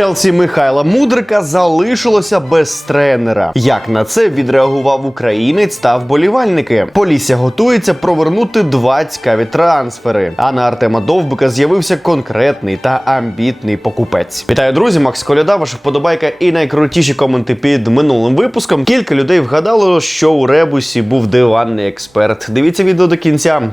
Челсі Михайла Мудрика залишилося без тренера. Як на це відреагував українець та вболівальники? Полісся готується провернути два цікаві трансфери. А на Артема Довбика з'явився конкретний та амбітний покупець. Вітаю, друзі! Макс Коляда, ваша вподобайка і найкрутіші коменти під минулим випуском. Кілька людей вгадало, що у Ребусі був диванний експерт. Дивіться відео до кінця.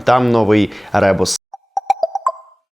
Там новий Ребус.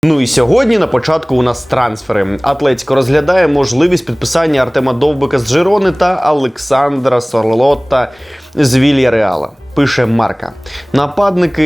Ну і сьогодні на початку у нас трансфери. Атлетіко розглядає можливість підписання Артема Довбика з Жирони та Олександра Сорлотта з Вільяреала. Пише Марка. Нападники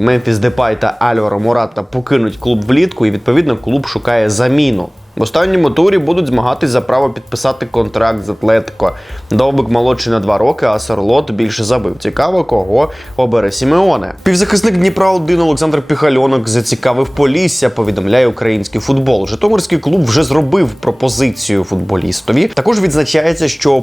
Мемфіс Депай та Альваро Мората покинуть клуб влітку, і відповідно клуб шукає заміну. В останньому турі будуть змагатись за право підписати контракт з Атлетико. Довбик молодший на два роки, а Сарлот більше забив. Цікаво, кого обере Сімеоне. Півзахисник Дніпра 1 Олександр Піхальонок зацікавив Полісся, повідомляє український футбол. Житомирський клуб вже зробив пропозицію футболістові. Також відзначається, що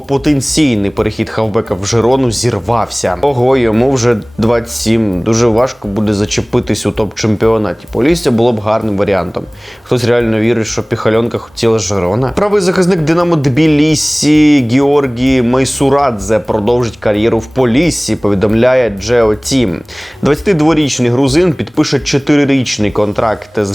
потенційний перехід хавбека в Жирону зірвався. Ого, йому вже 27. Дуже важко буде зачепитись у топ-чемпіонаті. Полісся було б гарним варіантом. Хтось реально вірить, що Піхальонка хотіла Жерона. Правий захисник Динамо Тбілісі Георгій Майсурадзе продовжить кар'єру в Поліссі, повідомляє Джео Тім. 22-річний грузин підпише 4-річний контракт з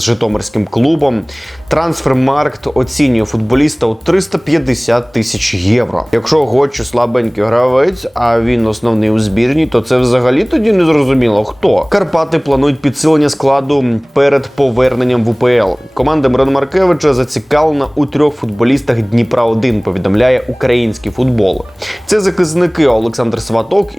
Житомирським клубом. Трансфермаркт оцінює футболіста у 350 тисяч євро. Якщо Гочу слабенький гравець, а він основний у збірні, то це взагалі тоді не зрозуміло хто. Карпати планують підсилення складу перед поверненням в УПЛ. Команда Мирон Маркевича зацікавлена у трьох футболістах Дніпра 1 повідомляє український футбол. Це захисники Олександр Сваток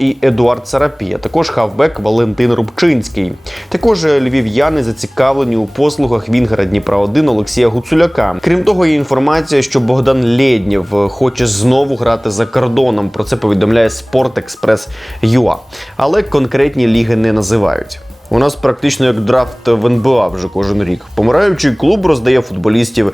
і Едуард Сарапія. Також хавбек Валентин Рубчинський. Також львів'яни зацікавлені у послугах Вінгера Дніпра 1 Олексія Гуцуляка. Крім того, є інформація, що Богдан Лєднєв хоче знову грати за кордоном. Про це повідомляє Спорт Експрес ЮА. Але конкретні ліги не називають. У нас практично як драфт в НБА вже кожен рік. Помираючий клуб роздає футболістів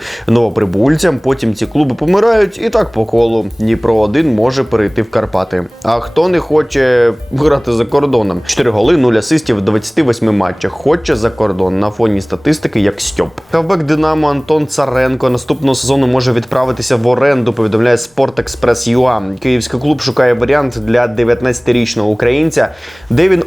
новоприбульцям, потім ці клуби помирають, і так по колу. Дніпро 1 може перейти в Карпати. А хто не хоче грати за кордоном? 4 голи, 0 асистів в 28 матчах. Хоче за кордон на фоні статистики, як Стьоп. Хавбек Динамо Антон Царенко наступного сезону може відправитися в оренду. Повідомляє Спорт Експрес ЮА. Київський клуб шукає варіант для 19-річного українця, де він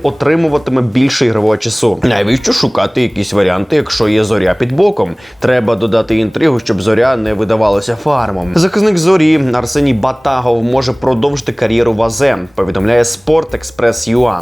отримуватиме більше ігрового часу. Навіщо шукати якісь варіанти, якщо є зоря під боком? Треба додати інтригу, щоб зоря не видавалася фармом. Захисник зорі Арсеній Батагов може продовжити кар'єру в АЗ, повідомляє Спорт Експрес ЮА.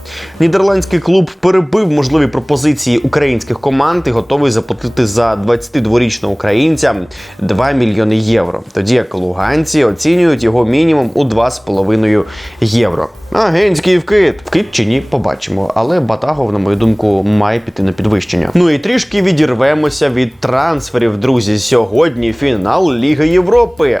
Нідерландський клуб перебив можливі пропозиції українських команд і готовий заплатити за 22-річного українця 2 мільйони євро. Тоді як луганці оцінюють його мінімум у 2,5 євро. Агентський вкид. Вкид чи ні, побачимо. Але Батагов, на мою думку, має піти на підвищення. Ну і трішки відірвемося від трансферів, друзі. Сьогодні фінал Ліги Європи.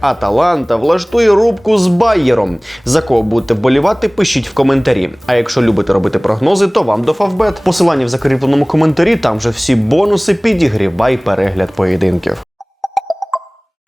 Аталанта влаштує рубку з Байєром. За кого будете вболівати, пишіть в коментарі. А якщо любите робити прогнози, то вам до Фавбет. Посилання в закріпленому коментарі. Там вже всі бонуси підігрівай перегляд поєдинків.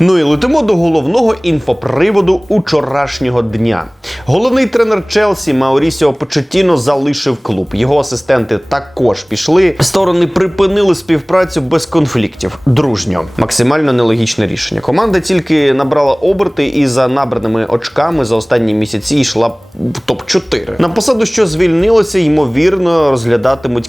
Ну і летимо до головного інфоприводу учорашнього дня. Головний тренер Челсі Маурісіо Почетіно залишив клуб. Його асистенти також пішли. Сторони припинили співпрацю без конфліктів. Дружньо, максимально нелогічне рішення. Команда тільки набрала оберти і за набраними очками за останні місяці йшла в топ 4 На посаду, що звільнилося, ймовірно розглядатимуть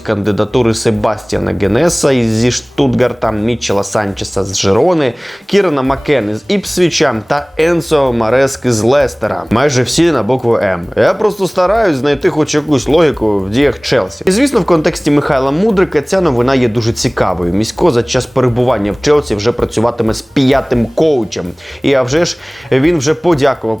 кандидатури Себастьяна Генеса зі Штутгарта, Мітчела Санчеса з Жерони, Кірана Маккени з Іпсвіча та Енсо Марески з Лестера. Майже всі на букву М. Я просто стараюсь знайти хоч якусь логіку в діях Челсі. І звісно, в контексті Михайла Мудрика ця новина є дуже цікавою. Місько за час перебування в Челсі вже працюватиме з п'ятим коучем. І а вже ж він вже подякував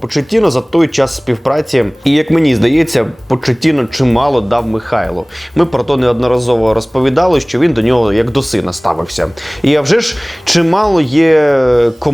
Почетіно за той час співпраці. І як мені здається, Почетіно чимало дав Михайлу. Ми про то неодноразово розповідали, що він до нього як до сина ставився. І а вже ж чимало є коментарів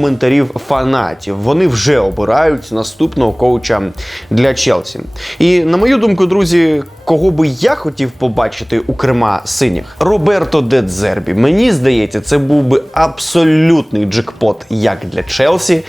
фанатів. Вони вже обирають наступного коуча для Челсі. І на мою думку, друзі, кого би я хотів побачити у Крема синіх? Роберто Дедзербі. Мені здається, це був би абсолютний джекпот як для Челсі.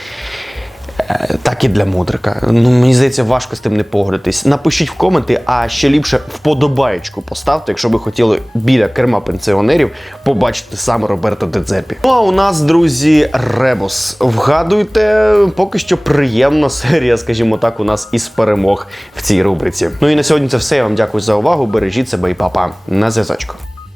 Е, так і для мудрика. Ну мені здається, важко з тим не погодитись. Напишіть в коменти, а ще ліпше вподобаєчку поставте, якщо ви хотіли біля керма пенсіонерів побачити саме Роберто Дедзепі. Ну а у нас, друзі, Ребус. Вгадуйте, поки що приємна серія, скажімо так, у нас із перемог в цій рубриці. Ну і на сьогодні це все. Я вам дякую за увагу. Бережіть себе і папа. На зв'язочку.